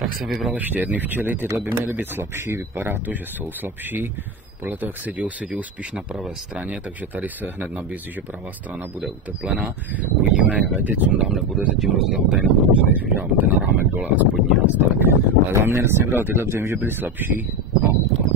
Tak jsem vybral ještě jedny včely, tyhle by měly být slabší, vypadá to, že jsou slabší. Podle toho, jak se dějou, se dějou spíš na pravé straně, takže tady se hned nabízí, že pravá strana bude uteplená. Uvidíme, jak teď sundám, nebude zatím rozdělat tady nahoru, protože nejdřív dám ten rámek dole a spodní nástavek. Ale za mě jsem vybral tyhle, protože že byly slabší, no,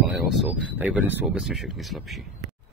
ale jo, jsou. Tady Brně jsou obecně všechny slabší.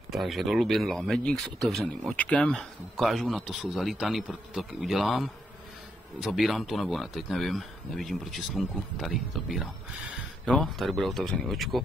Takže dolů bědla medník s otevřeným očkem, ukážu, na to jsou zalítaný, proto to taky udělám. Zabírám to nebo ne, teď nevím, nevidím proč slunku, tady zabírám. Jo, tady bude otevřený očko.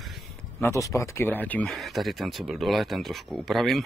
Na to zpátky vrátím tady ten, co byl dole, ten trošku upravím.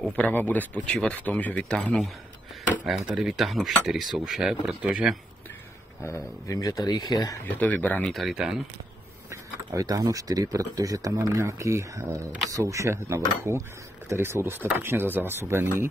Úprava bude spočívat v tom, že vytáhnu, a já tady vytáhnu čtyři souše, protože eh, vím, že tady jich je, že to vybraný tady ten. A vytáhnu čtyři, protože tam mám nějaký eh, souše na vrchu, které jsou dostatečně zazásobený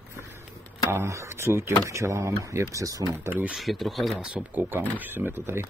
a chci těm včelám je přesunout. Tady už je trocha zásob, koukám, už se mi to tady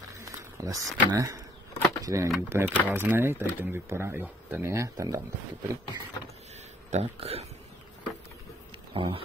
leskne. Čili není úplně prázdný, tady ten vypadá, jo, ten je, ten dám taky pryč. Tak. A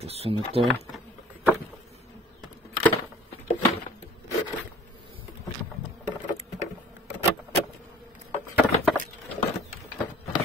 posunu to.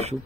Šup.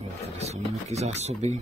Jo, tady jsou nějaké zásoby.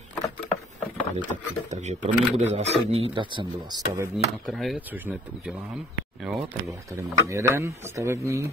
Tady taky. Takže pro mě bude zásadní dát sem dva stavební okraje, což hned udělám. Jo, takhle, tady mám jeden stavební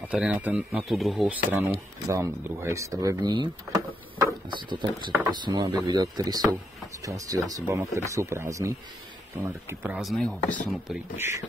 a tady na, ten, na tu druhou stranu dám druhý stavební. Já si to tak předposunu, abych viděl, které jsou z části zásobama, které jsou prázdný. To je taky prázdný, ho vysunu pryč.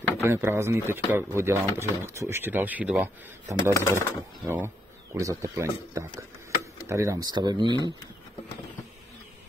Ty úplně prázdný teďka ho dělám, protože já chci ještě další dva tam dát z vrchu, jo, kvůli zateplení. Tak, tady dám stavební.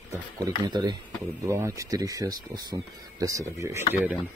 Tak, kolik mě tady? Kolik? 2, 4, 6, 8, 10, takže ještě jeden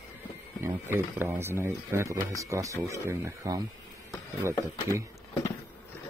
nějaký prázdný, úplně tohle hezká souš, nechám. Tohle taky,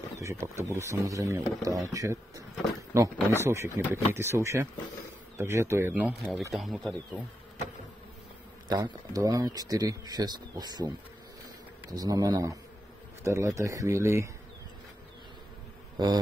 protože pak to budu samozřejmě utáčet. No, oni jsou všichni pěkný ty souše, takže je to jedno, já vytáhnu tady tu. Tak, 2, 4, 6, 8. To znamená, v této chvíli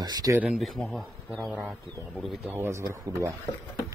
ještě jeden bych mohla teda vrátit. Já budu vytahovat z vrchu dva.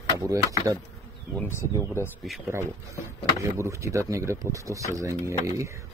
A budu je chtít dát on seděl bude spíš pravo. Takže budu chtít dát někde pod to sezení jejich.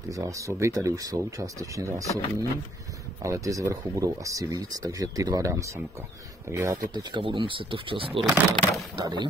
Ty zásoby tady už jsou částečně zásobní, ale ty z vrchu budou asi víc, takže ty dva dám semka. Takže já to teďka budu muset to včelstvo rozdělat tady.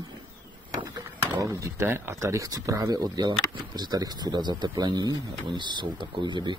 Jo, vidíte? A tady chci právě oddělat, protože tady chci dát zateplení. Oni jsou takový, že by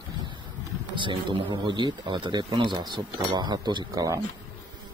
se jim to mohlo hodit, ale tady je plno zásob, ta váha to říkala,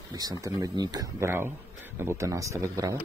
když jsem ten medník bral, nebo ten nástavek bral.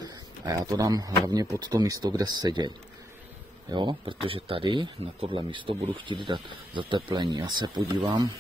A já to dám hlavně pod to místo, kde sedějí. Jo, protože tady na tohle místo budu chtít dát zateplení. Já se podívám,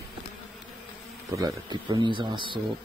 tohle je taky plný zásob,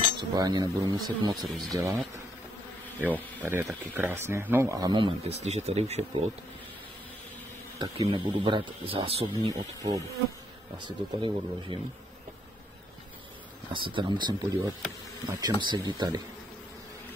třeba ani nebudu muset moc rozdělat. Jo, tady je taky krásně. No ale moment, jestliže tady už je plot, tak jim nebudu brát zásobní od plodu. Já si to tady odložím. Já se teda musím podívat, na čem sedí tady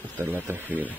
v této chvíli.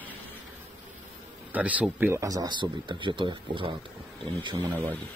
Tady jsou pil a zásoby, takže to je v pořádku. To ničemu nevadí.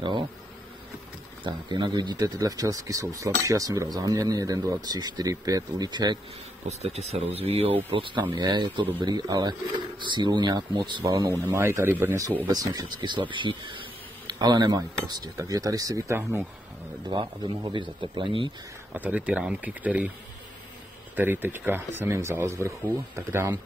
Jo? Tak, jinak vidíte, tyhle včelsky jsou slabší, já jsem vydal záměrně, 1, 2, 3, 4, 5 uliček, v podstatě se rozvíjou, plot tam je, je to dobrý, ale sílu nějak moc valnou nemají, tady Brně jsou obecně všechny slabší, ale nemají prostě. Takže tady si vytáhnu eh, dva, aby mohlo být zateplení a tady ty rámky, které který teďka jsem jim vzal z vrchu, tak dám,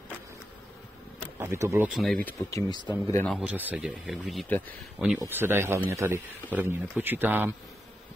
aby to bylo co nejvíc pod tím místem, kde nahoře sedějí. Jak vidíte, oni obsedají hlavně tady první nepočítám,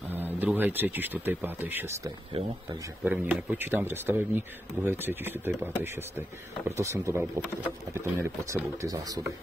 eh, druhý, třetí, čtvrtý, pátý, šestý. Jo? Takže první nepočítám, protože stavební, druhý, třetí, čtvrtý, pátý, šestý. Proto jsem to dal pod aby to měli pod sebou ty zásoby,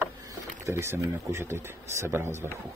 které jsem jim jakože teď sebral z vrchu.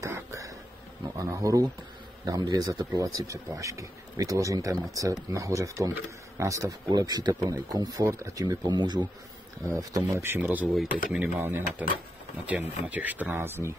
Tak, no a nahoru dám dvě zateplovací přepážky vytvořím té matce nahoře v tom nástavku lepší teplný komfort a tím mi pomůžu eh, v tom lepším rozvoji teď minimálně na, ten, na, těch, na těch 14 dní.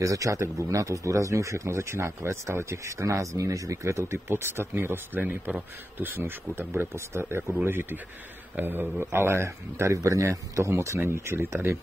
Je začátek dubna, to zdůraznuju, všechno začíná kvést, ale těch 14 dní, než vykvetou ty podstatné rostliny pro tu snužku, tak bude podstat, jako důležitých. Eh, ale tady v Brně toho moc není, čili tady,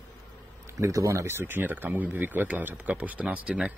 kdyby to bylo na Vysočině, tak tam už by vykvetla řepka po 14 dnech,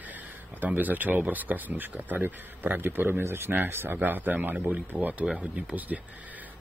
a tam by začala obrovská snužka. Tady pravděpodobně začne s agátem nebo lípou a to je hodně pozdě.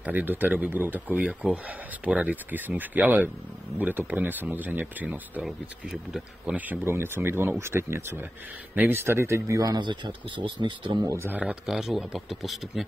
Tady do té doby budou takový jako sporadický snůžky, ale bude to pro ně samozřejmě přínos, to je logicky, že bude, konečně budou něco mít, ono už teď něco je. Nejvíc tady teď bývá na začátku ovocných stromů od zahrádkářů a pak to postupně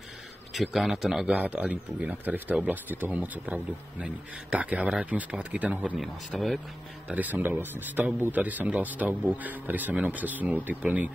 čeká na ten agát a lípu, jinak tady v té oblasti toho moc opravdu není. Tak já vrátím zpátky ten horní nástavek, tady jsem dal vlastně stavbu, tady jsem dal stavbu, tady jsem jenom přesunul ty plný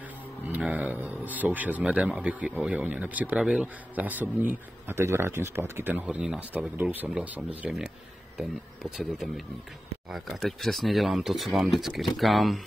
souše s medem, abych je o ně nepřipravil zásobní. A teď vrátím zpátky ten horní nástavek. Dolů jsem dal samozřejmě ten pocedil ten medník. Tak a teď přesně dělám to, co vám vždycky říkám.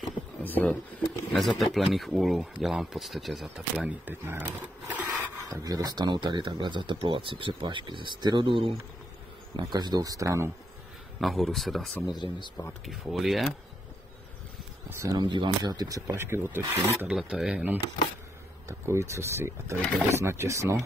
Z nezateplených úlů dělám v podstatě zateplený teď na jaro. Takže dostanou tady takhle zateplovací přepážky ze styroduru na každou stranu. Nahoru se dá samozřejmě zpátky folie, já se jenom dívám, že já ty přepážky otočím. Tahle je jenom takový cosi. A tady to je snad těsno.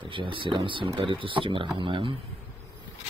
Takže já si dám sem tady tu s tím rámem.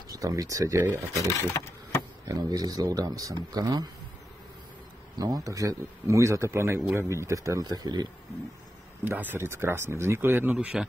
Že tam víc se děje a tady tu jenom vyřizlou dám semka. No, takže můj zateplený úlek vidíte v této chvíli, dá se říct krásně vznikl jednoduše.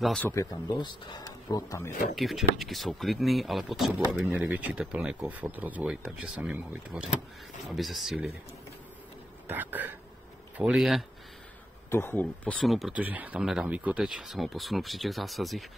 Zásob je tam dost, plot tam je taky, včeličky jsou klidný, ale potřebuji, aby měli větší teplný komfort rozvoj, takže jsem jim ho vytvořil, aby zesílili. Tak, folie trochu posunu, protože tam nedám výkoteč, jsem ho posunul při těch zásazích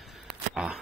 a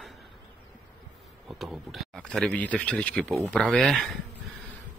hotovo bude. Tak tady vidíte včeličky po úpravě.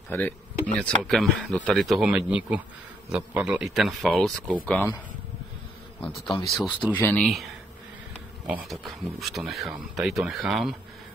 Tady mě celkem do tady toho medníku zapadl i ten faust, koukám. Mám to tam vysoustružený. O, tak už to nechám. Tady to nechám,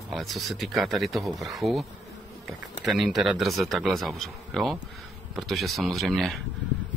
ale co se týká tady toho vrchu, tak ten jim teda drze takhle zavřu, jo? Protože samozřejmě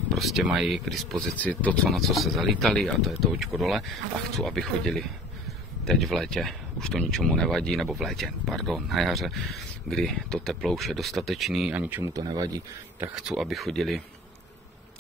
prostě mají k dispozici to, co na co se zalítali a to je to očko dole a chci, aby chodili teď v létě, už to ničemu nevadí, nebo v létě, pardon, na jaře, kdy to teplo už je dostatečný a ničemu to nevadí, tak chci, aby chodili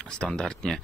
standardně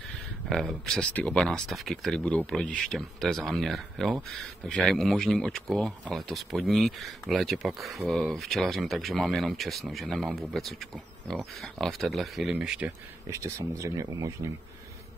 eh, přes ty oba nástavky, které budou plodištěm. To je záměr. Jo? Takže já jim umožním očko, ale to spodní. V létě pak eh, včelařím tak, že mám jenom česno, že nemám vůbec očko. Jo? Ale v této chvíli ještě, ještě samozřejmě umožním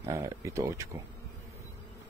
eh, i to očko.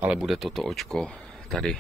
Ale bude toto očko tady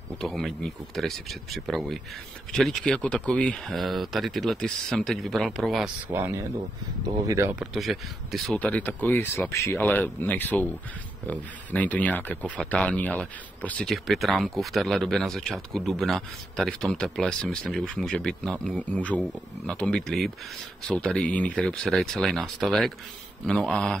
u toho medníku, který si předpřipravuji. Včeličky jako takový, eh, tady tyhle ty jsem teď vybral pro vás schválně do toho videa, protože ty jsou tady takový slabší, ale nejsou, eh, není to nějak jako fatální, ale prostě těch pět rámků v téhle době na začátku dubna, tady v tom teple si myslím, že už může být na, můžou na tom být líp. Jsou tady i jiní, které obsedají celý nástavek. No a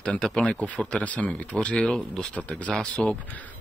ten teplný komfort, který jsem mi vytvořil, dostatek zásob,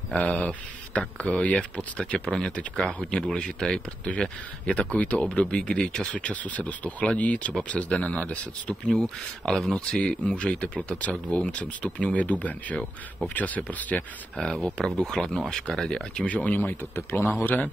eh, tak je v podstatě pro ně teďka hodně důležitý, protože je takový to období, kdy čas od času se dost ochladí, třeba přes den na 10 stupňů, ale v noci může jít teplota třeba k 2-3 stupňům, je duben, že jo. Občas je prostě eh, opravdu chladno až karadě. A tím, že oni mají to teplo nahoře,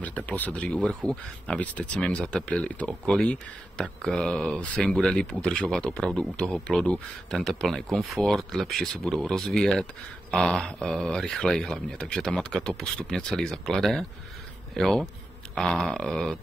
protože teplo se drží u vrchu, navíc teď jsem jim zateplil i to okolí, tak eh, se jim bude líp udržovat opravdu u toho plodu ten teplný komfort, lepší se budou rozvíjet a eh, rychleji hlavně. Takže ta matka to postupně celý zaklade, jo, a eh,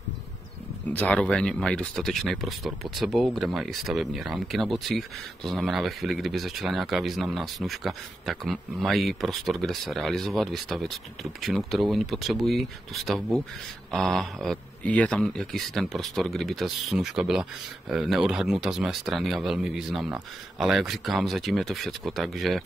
zároveň mají dostatečný prostor pod sebou, kde mají i stavební rámky na bocích. To znamená, ve chvíli, kdyby začala nějaká významná snužka, tak mají prostor, kde se realizovat, vystavit tu trubčinu, kterou oni potřebují, tu stavbu a e, je tam jakýsi ten prostor, kdyby ta snužka byla e, neodhadnuta z mé strany a velmi významná. Ale jak říkám, zatím je to všecko tak, že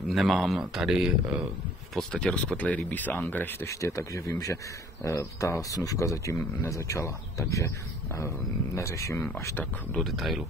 nemám tady v podstatě rozkvetlý rybí angrešt ještě, takže vím, že eh, ta snužka zatím nezačala, takže eh, neřeším až tak do detailu.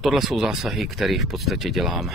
Tohle jsou zásahy, které v podstatě dělám eh,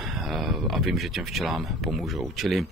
a vím, že těm včelám pomůžou. Čili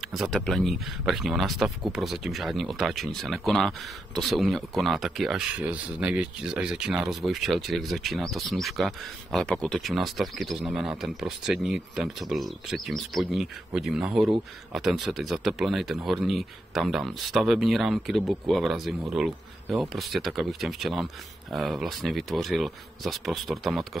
zateplení vrchního nástavku, prozatím žádný otáčení se nekoná. To se u mě koná taky, až, z největší, až začíná rozvoj včel, čili jak začíná ta snůžka, ale pak otočím nástavky, to znamená ten prostřední, ten, co byl předtím spodní, hodím nahoru a ten, co je teď zateplený, ten horní, tam dám stavební rámky do boku a vrazím ho dolů. Jo, prostě tak, abych těm včelám eh, vlastně vytvořil zas prostor. Ta matka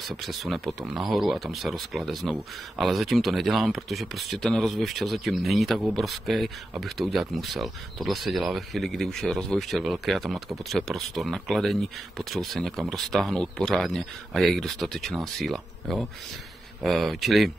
se přesune potom nahoru a tam se rozklade znovu. Ale zatím to nedělám, protože prostě ten rozvoj včel zatím není tak obrovský, abych to udělat musel. Tohle se dělá ve chvíli, kdy už je rozvoj včel velký a ta matka potřebuje prostor na kladení, potřebuje se někam roztáhnout pořádně a je jich dostatečná síla. Jo? Eh, čili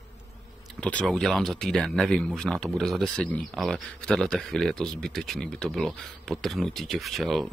to třeba udělám za týden, nevím, možná to bude za deset dní, ale v této chvíli je to zbytečný, by to bylo potrhnutí těch včel.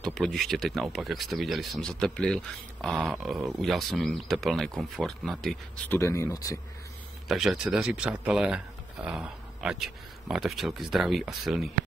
To plodiště teď naopak, jak jste viděli, jsem zateplil a udělal jsem jim tepelný komfort na ty studené noci. Takže ať se daří, přátelé, ať máte včelky zdraví a silný.